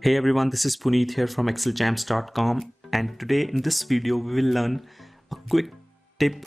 Hey everyone, this is Puneet here from excelchamps.com and today in this video we will learn a quick tip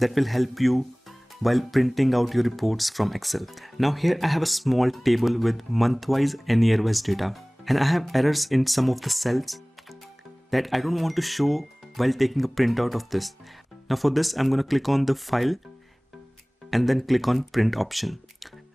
that will help you while printing out your reports from Excel. Now here I have a small table with month-wise and year-wise data and I have errors in some of the cells that I don't want to show while taking a printout of this. Now for this I'm going to click on the file and then click on print option.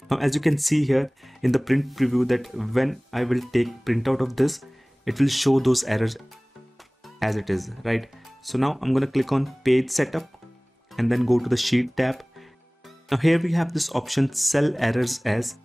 Now as you can see here in the print preview that when I will take printout of this, it will show those errors as it is, right? So now I'm gonna click on page setup and then go to the sheet tab. Now here we have this option cell errors as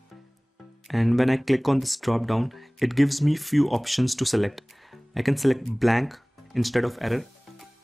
and when I click on this drop down, it gives me few options to select. I can select blank instead of error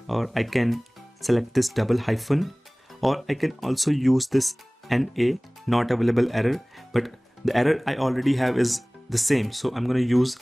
or I can select this double hyphen or I can also use this NA not available error but the error I already have is the same. So I'm going to use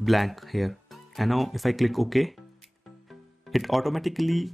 blank here. And now if I click OK it automatically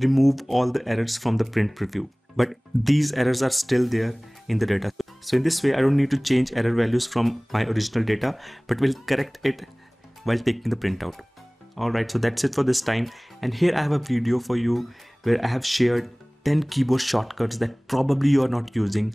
remove all the errors from the print preview. But these errors are still there in the data. So in this way I don't need to change error values from my original data but will correct it while taking the printout. Alright so that's it for this time. And here I have a video for you where I have shared 10 keyboard shortcuts that probably you are not using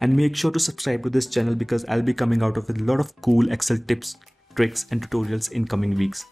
and make sure to subscribe to this channel because I'll be coming out with a lot of cool Excel tips, tricks and tutorials in coming weeks.